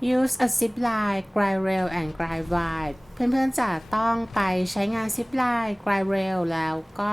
use a zip line glide rail and glide wide เพื่อนๆจะต้องไปใช้งาน zip line glide rail แล้วก็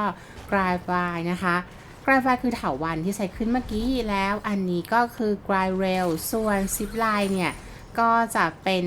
glide wide นะคะ glide wide คือเถาวันที่ใส่ขึ้นเมื่อกี้แล้วอันนี้ก็คือ glide rail ส่วน zip line เนี่ย ก็จะเป็น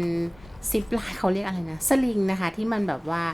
zip line เขาเรียกอะไรนะ สลิงนะคะ ที่มันแบบว่า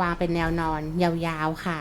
วางเป็นแนวนอนยาวๆค่ะ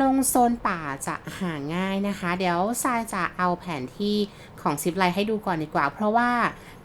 ลงโซนป่าจะหาง่ายนะคะ เดี๋ยวทรายจะเอาแผนที่ของซิปไลให้ดูก่อนดีกว่า เพราะว่า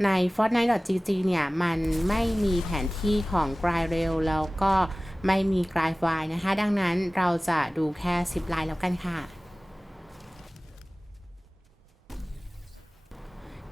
ใน fortnite.gg เนี่ย มันไม่มีแผนที่ของ g r i d Rail แล้วก็ไม่มี g r i d w i นะคะ ดังนั้นเราจะดูแค่ซิปไลแล้วกันค่ะ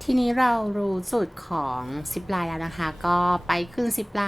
ทีนี้เรารู้จุดของซิปไลแล้วนะคะ ก็ไปขึ้นซิปไล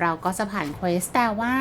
เราก็จะผ่านเควสแต่ว่า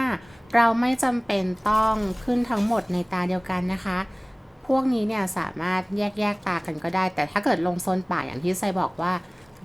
เราไม่จำเป็นต้องขึ้นทั้งหมดในตาเดียวกันนะคะ พวกนี้เนี่ยสามารถแยกแยกตากันก็ได้ แต่ถ้าเกิดลงโซนป่าอย่างที่ไซบอกว่า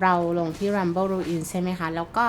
เราลงที่ Rumble Ruin ใช่ไหมคะ แล้วก็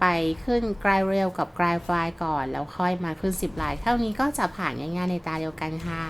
ไปขึ้น g r i d Rail กับ g r i d f i ก่อน แล้วค่อยมาขึ้นซิปไลน์เท่านี้ก็จะผ่านง่ายๆในตาเดียวกันค่ะ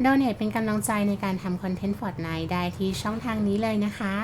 โดเนทเป็นกำลังใจในการทำคอนเทนต์ Fortnite ได้ที่ช่องทางนี้เลยนะคะ